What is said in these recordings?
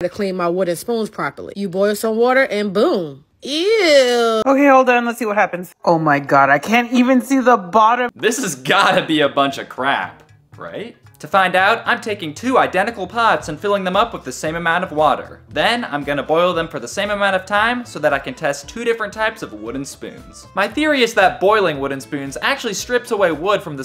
to clean my wooden spoons properly. You boil some water and boom. Ew. Okay, hold on. Let's see what happens. Oh my god, I can't even see the bottom. This has gotta be a bunch of crap, right? To find out, I'm taking two identical pots and filling them up with the same amount of water. Then, I'm gonna boil them for the same amount of time so that I can test two different types of wooden spoons. My theory is that boiling wooden spoons actually strips away wood from the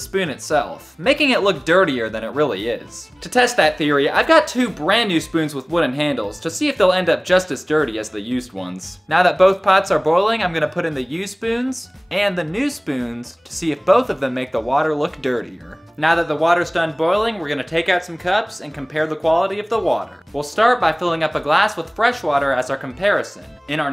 spoon itself, making it look dirtier than it really is. To test that theory, I've got two brand new spoons with wooden handles to see if they'll end up just as dirty as the used ones. Now that both pots are boiling, I'm gonna put in the used spoons and the new spoons to see if both of them make the water look dirtier. Now that the water's done boiling, we're gonna take out some cups and compare the quality of the water. We'll start by filling up a glass with fresh water as our comparison. In our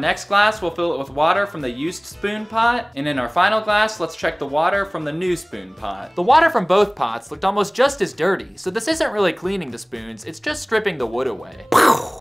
next glass, we'll fill it with water from the used spoon pot, and in our final glass, let's check the water from the new spoon pot. The water from both pots looked almost just as dirty, so this isn't really cleaning the spoons, it's just stripping the wood away.